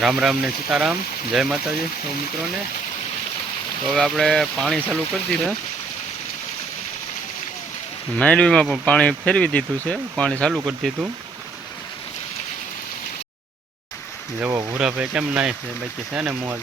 રામ રામ ને સીતારામ. જય માતાજી સૌ મિત્રોને. તો હવે આપણે પાણી ચાલુ કરી દીધું માંડવીમાં પણ પાણી ફેરવી દીધું છે. પાણી ચાલુ કરી દીધું. જવો ભૂરાભાઈ કેમ નાય છે? બાકી છે ને મોજ.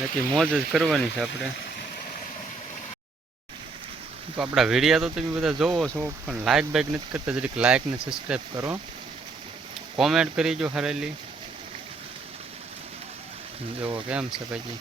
બાકી મોજ જ કરવાની છે આપણે. તો આપણા વિડીયા તો તમે બધા જોવો છો, પણ લાઇક બાઇક નથી કરતા. જરીક લાઇક ને સબસ્ક્રાઈબ કરો. કોમેન્ટ કરી જો હરેલી. જુઓ કેમ છે પછી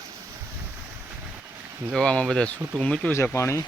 જોવામાં બધા છૂટું મૂક્યું છે પાણી.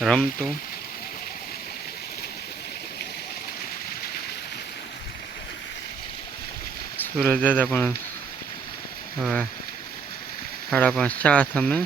રમતું. સુરજ દાદા પણ હવે સાડા પાંચ ચા તમે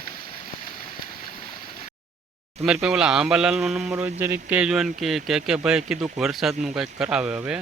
તમારી પાસે ઓલા આંબાલાલનો નંબર હોય જરીક કહેજો ને કે કે ભાઈ કીધું કે વરસાદનું કંઈક કરાવે હવે.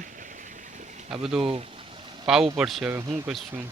આ બધું પાવું પડશે હવે શું કરશું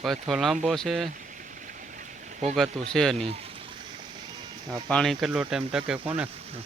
પથ્થો લાંબો છે ભોગાતું છે નહીં. આ પાણી કેટલો ટાઈમ ટકે કોને ખબર?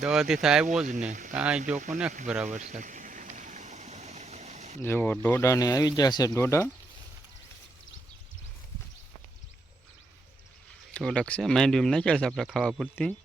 દવાથી આવ્યો જ ને, કાંઈ જો કોને ખબર આ વરસાદ. જુઓ, ડોડાને આવી જશે ડોડા. થોડાક છે મેન્ડ્યુમ નાખ્યા છે આપણે ખાવા પૂરતી.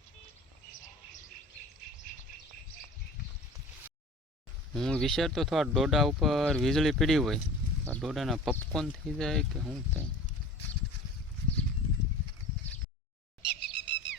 હું વિચારતો થોડા ડોડા ઉપર વીજળી પડી હોય. આ ડોડાના પપકોર્ન થઈ જાય કે શું થાય?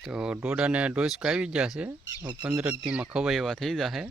તો ડોડાને ડોસકા આવી જશે પંદર દીમાં ખવાય એવા થઈ જશે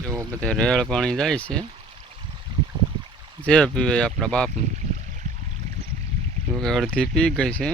જો બધે રેળ પાણી જાય છે. જે પીવે આપણા બાપનું. જો કે અડધી પી ગઈ છે.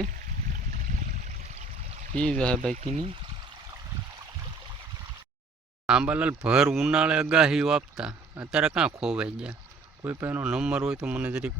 પી જાય બાકીની આંબાલાલ ભર ઉનાળે અગાહી આપતા અત્યારે કાં ખોવાઈ ગયા? કોઈ પણ એનો નંબર હોય તો મને જરીક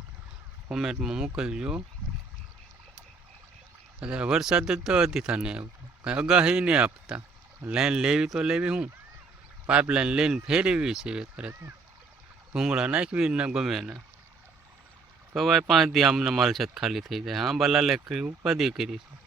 કોમેન્ટમાં મોકલજો. અત્યારે વરસાદ જ તો હતી થાને કાંઈ અગાહી નહીં આપતા. લાઈન લેવી તો લેવી હું. પાઇપલાઈન લઈને ફેરવી છે અત્યારે તો. ભૂંગળા નાખવી ને ગમે ને. કવાય પાંચ દી આમને માલસત ખાલી થઈ જાય. આંબાલાલે ઉપાધિ કરી છે?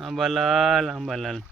આંબાલાલ આંબાલાલ.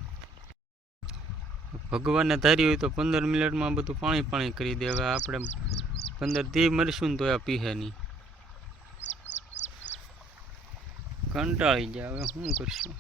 ભગવાનને ધારી હોય તો પંદર મિનિટમાં બધું પાણી પાણી કરી દે. હવે આપણે પંદર દી મરીશું ને તો આ પીહે નહીં. કંટાળી ગયા. હવે શું કરશું?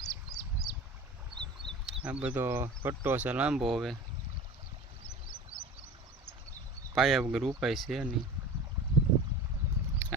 આ બધો પટ્ટો છે લાંબો હવે. પાયા વગર ઉપાય છે નહીં.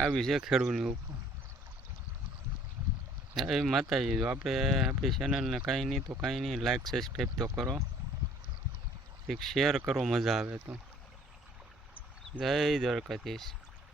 આવી છે ખેડૂતની ઉપર. એ માતાજી, જો આપણે આપણી ચેનલને કાંઈ નહીં તો કાંઈ નહીં લાઈક સબસ્ક્રાઈબ તો કરો. એક શેર કરો, મજા આવે તો. જય દ્વારકાધીશ.